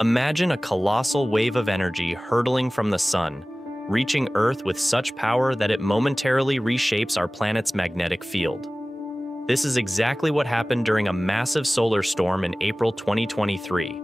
Imagine a colossal wave of energy hurtling from the sun, reaching Earth with such power that it momentarily reshapes our planet's magnetic field. This is exactly what happened during a massive solar storm in April 2023.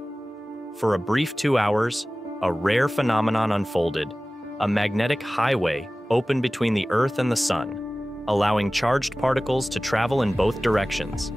For a brief two hours, a rare phenomenon unfolded. A magnetic highway opened between the Earth and the Sun, allowing charged particles to travel in both directions.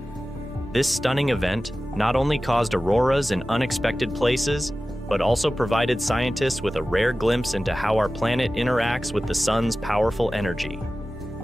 This stunning event not only caused auroras in unexpected places, but also provided scientists with a rare glimpse into how our planet interacts with the sun's powerful energy.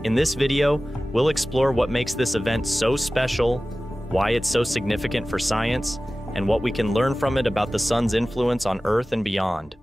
In this video, we'll explore what makes this event so special, why it's so significant for science, and what we can learn from it about the sun's influence on Earth and beyond.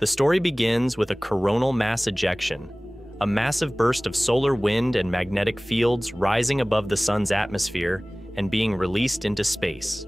The story begins with a coronal mass ejection, a massive burst of solar wind and magnetic fields rising above the sun's atmosphere and being released into space.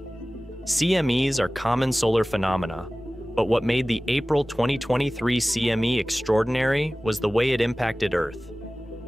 CMEs are common solar phenomena, but what made the April 2023 CME extraordinary was the way it impacted Earth.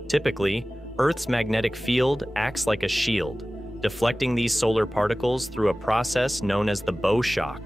Typically, Earth's magnetic field acts like a shield, deflecting these solar particles through a process known as the bow shock.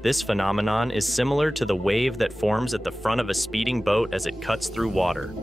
This phenomenon is similar to the wave that forms at the front of a speeding boat as it cuts through water.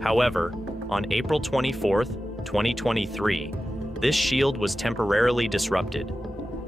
However, on April 24, 2023, this shield was temporarily disrupted.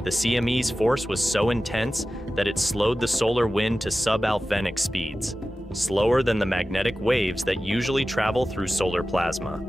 The CME's force was so intense that it slowed the solar wind to subalfvénic speeds, slower than the magnetic waves that usually travel through solar plasma.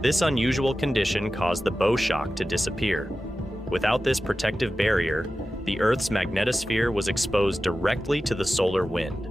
This unusual condition caused the bow shock to disappear. Without this protective barrier, the Earth's magnetosphere was exposed directly to the solar wind.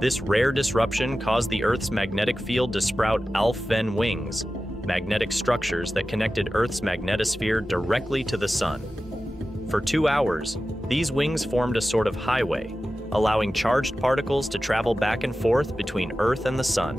This rare disruption caused the Earth's magnetic field to sprout Alfvén wings, magnetic structures that connected Earth's magnetosphere directly to the Sun. For two hours, these wings formed a sort of highway, allowing charged particles to travel back and forth between Earth and the Sun.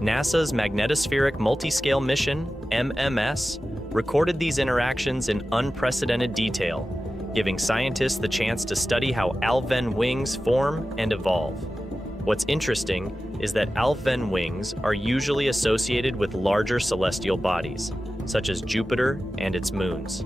NASA's Magnetospheric Multiscale Mission, MMS, recorded these interactions in unprecedented detail, giving scientists the chance to study how Alfvén wings form and evolve. What's interesting is that Alfvén wings are usually associated with larger celestial bodies, such as Jupiter and its moons.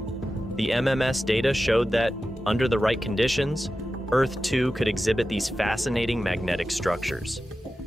The MMS data showed that, under the right conditions, Earth too could exhibit these fascinating magnetic structures.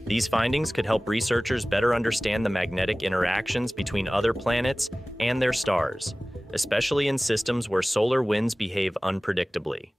These findings could help researchers better understand the magnetic interactions between other planets and their stars, especially in systems where solar winds behave unpredictably.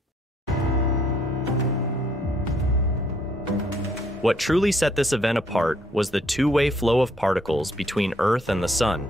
What truly set this event apart was the two-way flow of particles between Earth and the Sun.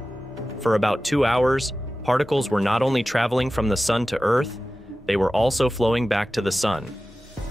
For about two hours, particles were not only traveling from the Sun to Earth, they were also flowing back to the Sun.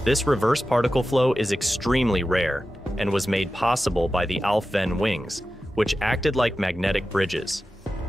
This reverse particle flow is extremely rare and was made possible by the Alfvén wings, which acted like magnetic bridges.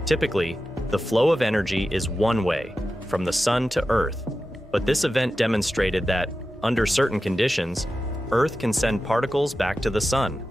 Typically, the flow of energy is one way, from the Sun to Earth, but this event demonstrated that, under certain conditions, Earth can send particles back to the Sun.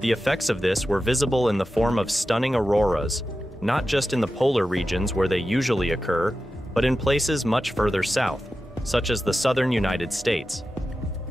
The effects of this were visible in the form of stunning auroras, not just in the polar regions where they usually occur, but in places much further south, such as the southern United States.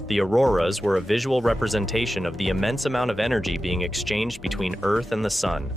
The auroras were a visual representation of the immense amount of energy being exchanged between Earth and the Sun.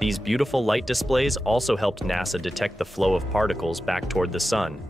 These beautiful light displays also helped NASA detect the flow of particles back toward the Sun.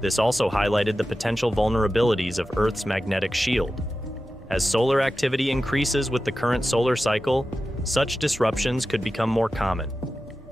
This also highlighted the potential vulnerabilities of Earth's magnetic shield. As solar activity increases with the current solar cycle, such disruptions could become more common.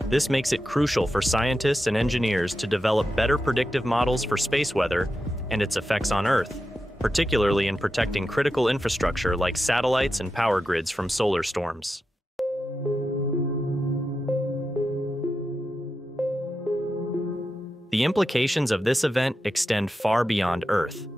This makes it crucial for scientists and engineers to develop better predictive models for space weather and its effects on Earth, particularly in protecting critical infrastructure like satellites and power grids from solar storms. The implications of this event extend far beyond Earth.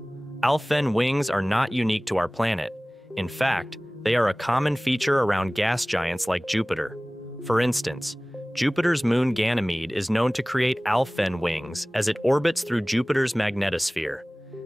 Alfvén wings are not unique to our planet. In fact, they are a common feature around gas giants like Jupiter. For instance, Jupiter's moon Ganymede is known to create Alfvén wings as it orbits through Jupiter's magnetosphere.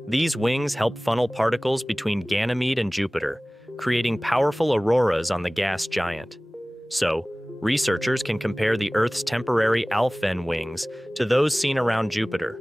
These wings help funnel particles between Ganymede and Jupiter, creating powerful auroras on the gas giant. So, researchers can compare the Earth's temporary Alfvén wings to those seen around Jupiter.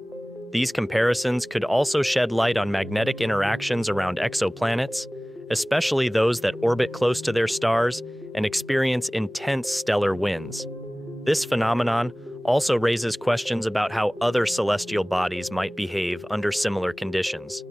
These comparisons could also shed light on magnetic interactions around exoplanets, especially those that orbit close to their stars and experience intense stellar winds. This phenomenon also raises questions about how other celestial bodies might behave under similar conditions.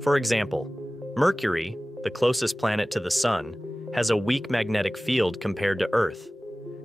For example, Mercury, the closest planet to the Sun, has a weak magnetic field compared to Earth.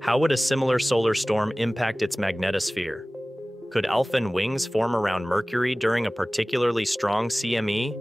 How would a similar solar storm impact its magnetosphere? Could Alfvén wings form around Mercury during a particularly strong CME?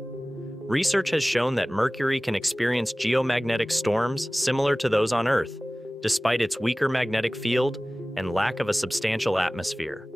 Research has shown that Mercury can experience geomagnetic storms similar to those on Earth, despite its weaker magnetic field and lack of a substantial atmosphere.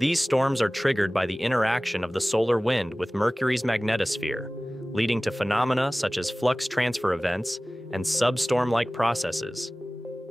These storms are triggered by the interaction of the solar wind with Mercury's magnetosphere, leading to phenomena such as flux transfer events and substorm-like processes.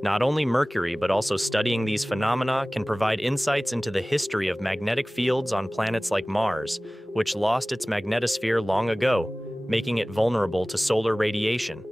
Not only Mercury, but also studying these phenomena can provide insights into the history of magnetic fields on planets like Mars, which lost its magnetosphere long ago, making it vulnerable to solar radiation.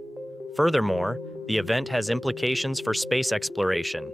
Furthermore, the event has implications for space exploration,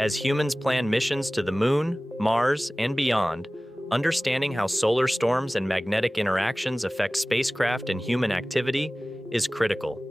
as humans plan missions to the Moon, Mars, and beyond, understanding how solar storms and magnetic interactions affect spacecraft and human activity is critical.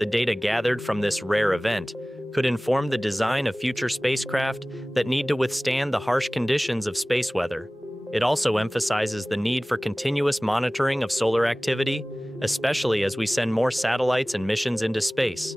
The data gathered from this rare event could inform the design of future spacecraft that need to withstand the harsh conditions of space weather. It also emphasizes the need for continuous monitoring of solar activity, especially as we send more satellites and missions into space.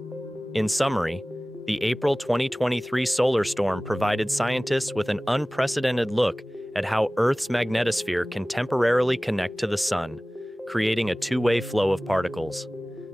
In summary, the April 2023 solar storm provided scientists with an unprecedented look at how Earth's magnetosphere can temporarily connect to the Sun, creating a two-way flow of particles.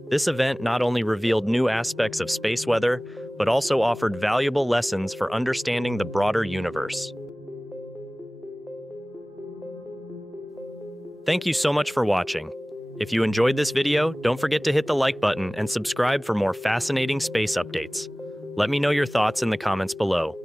This event not only revealed new aspects of space weather, but also offered valuable lessons for understanding the broader universe. Thank you so much for watching. If you enjoyed this video, don't forget to hit the like button and subscribe for more fascinating space updates. Let me know your thoughts in the comments below.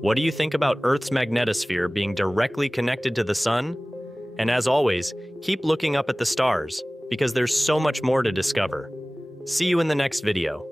What do you think about Earth's magnetosphere being directly connected to the Sun? And as always, keep looking up at the stars, because there's so much more to discover. See you in the next video.